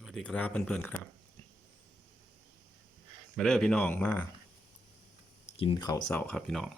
สวัสดีครับเพื่อนๆครับ มาเด้อพี่น้องมากินเขาเสาครับพี่น้อง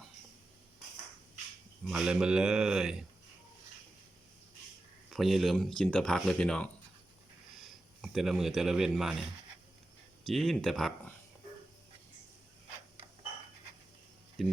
มาเลยมาเลยพอยังเหลิมกินแต่พักเลยพี่น้อง แต่ละมือแต่ละเว้นมาเนี่ยกินแต่พัก กิน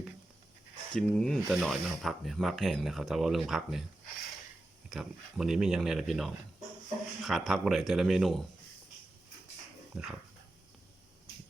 กินแต่หน่อยนะพักเนี่ยมักแห้งนะครับถ้าว่าเรื่องพักเนี่ยนะครับวันนี้มีหยังไงล่ะพี่น้อง ขาดพักบ่ได้แต่ละเมนู นะครับ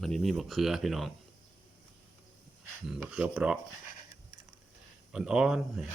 วันนี้มีบักเขือพี่น้องบักเขือเปราะอ่อนๆเนี่ย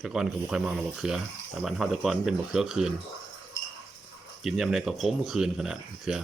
ต่ก่อนก็บ่ค่อยมองเราบักเขือแต่บ้านเฮาต่ก่อนมันเป็นบักเขือคืน กินยำในก็ขมคืนขนาดบักเขือ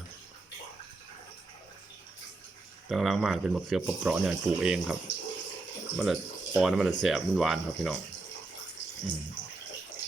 ตั้งล้างมากเป็นบักเขือเปราะๆเนี่ยปลูกเองครับ มันละอ่อนมันละแสบมันหวานครับพี่น้อง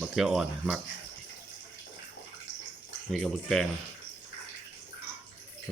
บักเขืออ่อนมักนี่ก็บักแตง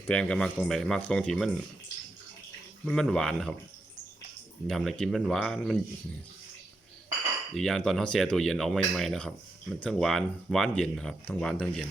แตงก็มักตรงไหนมักตรงที่มัน มันมันหวานนะครับยำแล้วกินมันหวานมันอีกอย่างตอนเขาแช่ตัวเย็นออกใหม่ๆนะครับ มันทั้งหวานหวานเย็นครับ ทั้งหวานทั้งเย็น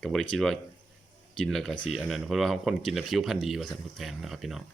ก็บริคิดว่ากินแล้วก็สีอันนั้นเพราะว่าคนกินแล้วผิวพรรณดีว่าสันบักแตงนะครับพี่น้อง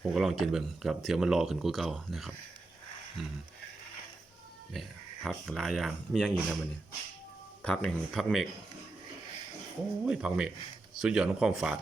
ผมก็ลองกินเบิ่งกับเถือมันรอขึ้นกว่าเก่านะครับเนี่ย พักหลายอย่างมีอย่างอีกนะมันเนี่ยพักหนึ่งพักเมกโอ้ยพักเมกสุดยอดของความฝาด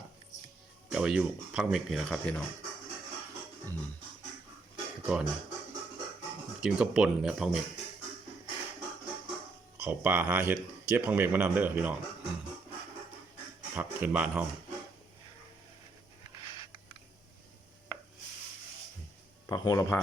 กับอายุพักเมกนี่นะครับพี่น้องอืมก่อนกินกระป่นนี่ยพักเมกเขาป่าหาเห็ดเก็บพักเมกมานำเด้อพี่น้องพักเพื่อนบ้านห้องพักโหระพา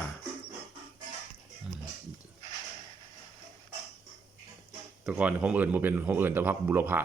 แต่ก่อนผมเอื่นผมเป็นผมเอื่นแต่พักบุรพา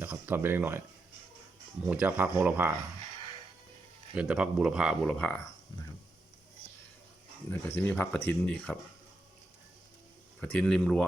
นะครับ ตอนเป็นเล็กน้อยผมจะพักโหระพาเอื่นแต่พักบุรพาบุรพานะครับแล้วก็จะมีพักกระถินอีกครับกระถินริมรั้ว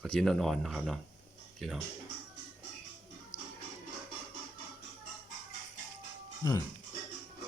กระถินอ่อนๆนะครับเนาะพี่น้องอืม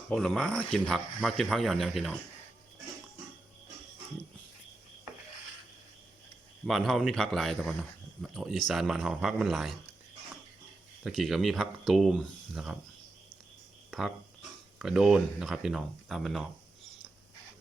ผมละมากินผักมากินผักอย่างนี้พี่น้อง บ้านเฮานี่พักหลายแต่ก่อนเนาะอีสานบ้านเฮาพักมันหลายตะกี้ก็มีพักตูมนะครับ พักกระโดนนะครับพี่น้องตามบ้านนอก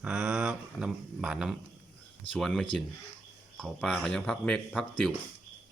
หาน้ำบานน้ำสวนมากินเขาป่าเขายังพักเมกพักติว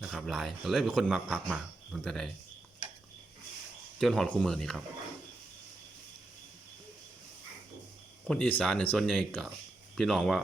นะครับหลายก็เลยเป็นคนมักพักมาตั้งแต่ใดจนหอดคู่มือนี่ครับ คนอีสานเนี่ยส่วนใหญ่กับพี่น้องว่า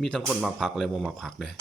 มีทั้งคนมักผักและบ่มักผักเลย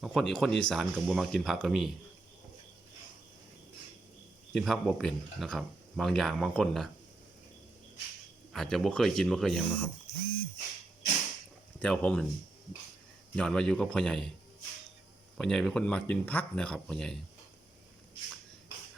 บางคนอีกคนอีสานกับบ่มักกินผักก็มี กินผักบ่เป็นนะครับ บางอย่างบางคนนะอาจจะบ่เคยกินบ่เคยยังนะครับแต่ว่าผมมันย้อนมาอยู่กับพ่อใหญ่พ่อใหญ่เป็นคนมักกินผักนะครับพ่อใหญ่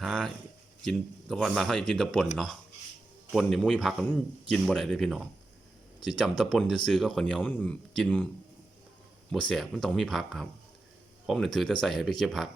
หากินตะก่อนมาเขาอยากกินตะปนเนาะป่นนี่ยมุ้ยผักมันกินบ่ได้เลยพี่น้องสิจำตะปนจะซื้อก็ข้าวเหนียวมันกิน บ่แสบมันต้องมีผักครับผมเนี่ยถือแต่ใส่ให้ไปเก็บผัก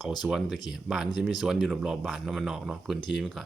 เขาสวนตะกี้บ้านที่มีสวนอยู่รอบๆบ้านเนาะมันนอกเนาะพื้นที่มันก็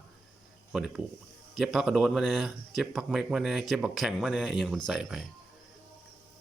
บ่ได้ปลูก เก็บผักกระโดดมาแน่เก็บผักเม็กมาแน่เก็บผักแข็งมาแน่อีหยังคนใส่ไป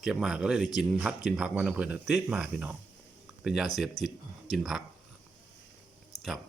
เก็บมาก็เลยได้กินพัดกินผักมานำเพิ่นติดมาพี่น้องเป็นยาเสพติดกินผัก ครับ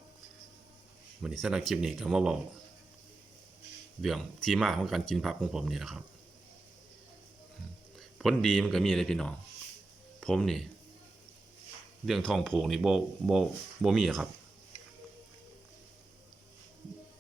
วันนี้สำหรับคลิปนี้ก็มาบอกเรื่องที่มาของการกินผักของผมนี่แหละครับ ผลดีมันก็มีเลยพี่น้อง ผมนี่ เรื่องท้องผูกนี่โบโบโบมีอะครับ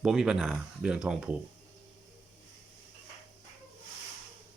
โบมีปัญหาเรื่องท้องผูก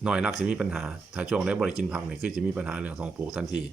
หน่อยนักจะมีปัญหา ถ้าช่วงได้บริกินผักเนี่ยคือจะมีปัญหาเรื่องท้องผูกทันที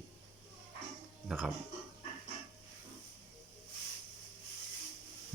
นะครับ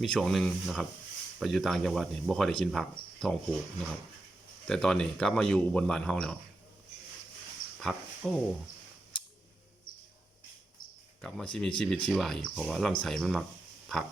มีช่วงหนึ่งนะครับไปอยู่ต่างจังหวัดเนี่ยบ่ค่อยได้กินผักท้องผูกนะครับ แต่ตอนนี้กลับมาอยู่บนบ้านเฮาแล้วพักโอ้ กลับมาชีวิตชีวิตชีวาอีกเพราะว่าลำไส้มันมักผัก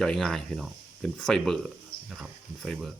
ย่อยง่ายพี่น้องเป็นไฟเบอร์นะครับเป็นไฟเบอร์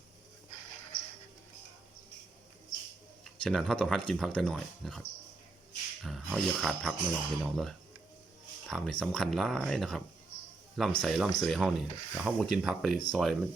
ฉะนั้นเขาต้องหัดกินผักแต่น้อยนะครับอ่าเขาอย่าขาดผักนะน้องพี่น้องเลยผักนี่สำคัญหลายนะครับลำไส้ลำเสยเฮานี่ถ้าเขาบ่กินผักไปซอยมัน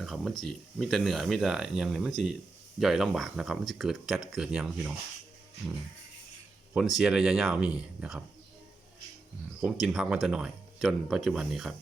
นะครับ มันสิมีแต่เนื้อมีแต่ย่างนี้มันสิย่อยลำบากนะครับ มันจะเกิดแก๊สเกิดยังพี่น้องอผลเสียระยะยาวมีนะครับ ผมกินพักมาแต่หน่อย จนปัจจุบันนี้ครับ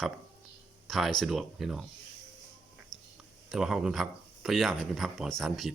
ครับทายสะดวกพี่น้อง แต่ว่าเขาเป็นพักพยายามให้เป็นพักปลอดสารพิษ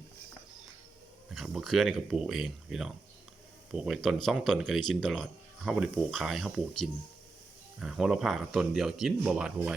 นะครับมะเขือนี่ก็ปลูกเองพี่น้องปลูกไว้ต้นสองต้นก็ได้กินตลอดเขาไม่ได้ปลูกขายเขาปลูกกินอ่าโหระพาก็ต้นเดียวกินบ่บาดไหว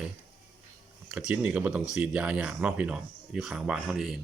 กระถินนี่ก็บ่ต้องสีดยาอย่างนอกพี่น้องอยู่ขางบ้านเขานี่เอง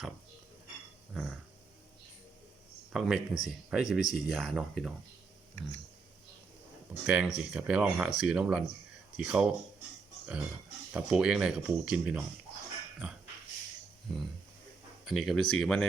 ครับอ่าพักเม็กจังสิไผสิไปสีดยาเนาะพี่น้อง บักแตงสิก็ไปลองหาซื้อน้ำรันที่เขาเอ่อถ้าปลูกเองได้ก็ปลูกกินพี่น้องอันนี้ก็ไปซื้อมาใน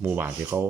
หมู่บ้านที่เขา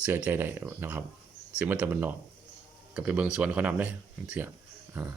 เสือใจได้นะครับซื้อมาจากบ้านนอกก็ไปเบิ่งสวนเขานำได้เสืออ่า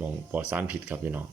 มองปลอดสารผิดครับพี่น้อง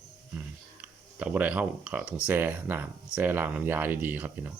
แต่บ่ได้เฮาก็ต้องแซ่น้ำแซ่ล้างน้ำยาดีๆครับพี่น้อง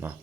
เนาะ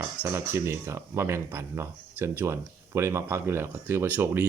ครับสำหรับคลิปนี้ก็มาแบ่งปันเนาะเชิญชวนผู้ใดมักพักอยู่แล้วก็ถือว่าโชคดี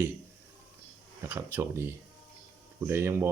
นะครับโชคดี ผู้ใดยังบ่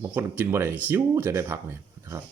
บางคนกินบ่ได้คิ้วจะได้พักเนี่ยนะครับ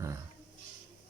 อ่า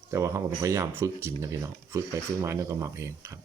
แต่ว่าเขาก็พยายามฝึกกินนะพี่น้องฝึกไปฝึกมาเนี่ยก็หมักเองครับ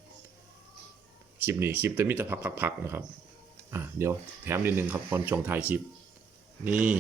คลิปนี้คลิปแต่มิตรพักๆนะครับอ่าเดี๋ยวแถมนิดนึงครับก่อนชงท้ายคลิป นี่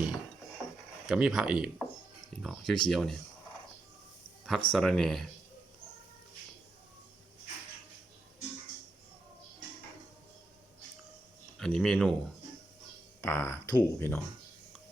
ก็มีผักอีกพี่น้องเขียวๆเนี่ยผักสะระแหน่ นนี้เมนูปลาทูพี่น้อง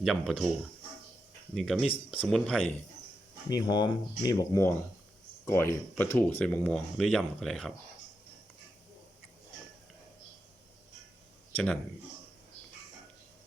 ยำปลาทูนี่ก็มีสมุนไพรมีหอมมีบกม่วงก่อยปลาทูใส่บกม่วงหรือยำก็ได้ครับฉะนั้น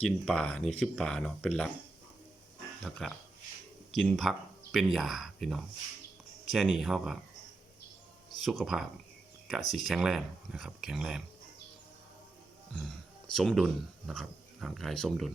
กินปลานี่คือปลาเนาะเป็นหลักแล้วก็กินพักเป็นยาพี่น้องแค่นี้เท่ากับสุขภาพกะสิแข็งแรงนะครับ แข็งแรงอืม สมดุลนะครับร่างกายสมดุล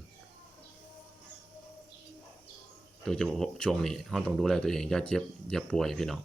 โดยเฉพาะช่วงนี้เราต้องดูแลตัวเองอย่าเจ็บอย่าป่วยพี่น้อง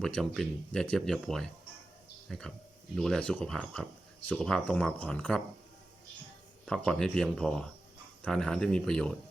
บ่จำเป็นอย่าเจ็บอย่าป่วยนะครับ ดูแลสุขภาพครับ สุขภาพต้องมาก่อนครับพักผ่อนให้เพียงพอ ทานอาหารที่มีประโยชน์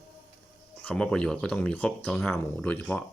คำว่าประโยชน์ก็ต้องมีครบทั้งห้าหมู่ โดยเฉพาะ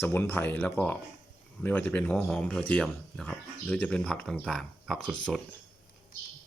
สมุนไพรแล้วก็ไม่ว่าจะเป็นหัวหอมกระเทียมนะครับ หรือจะเป็นผักต่างๆ ผักสดๆ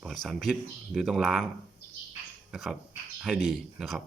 ปลอดสารพิษหรือต้องล้างนะครับให้ดีนะครับ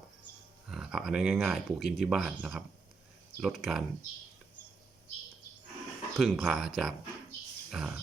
ผักอันนี้ง่ายๆ ปลูกกินที่บ้านนะครับ ลดการพึ่งพาจากา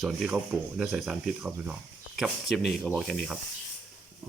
ส่วนที่เขาปลูกได้ใส่สารพิษครับพี่น้องครับคลิปนี้ก็บอกแค่นี้ครับ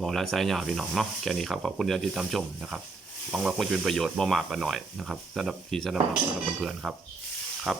บอกแล้วไซยาวพี่น้องเนาะแค่นี้ครับขอบคุณที่ติดตามชมนะครับหวังว่าคงจะเป็นประโยชน์บ่มากกันหน่อยนะครับสำหรับพี่สำหรับน้องสำหรับเพื่อนๆครับครับ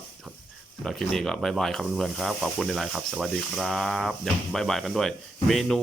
เราคลิปนี้ก็บายบายครับเพื่อนๆครับ ขอบคุณในไลน์ครับ สวัสดีครับอย่าบายบายกันด้วย เมนู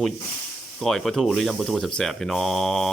ก้อยปลาทูหรือยำปลาทูแสบๆพี่น้อ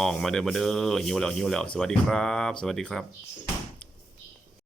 ง มาเด้อมาเด้อหิวแล้วหิวแล้ว สวัสดีครับ สวัสดีครับ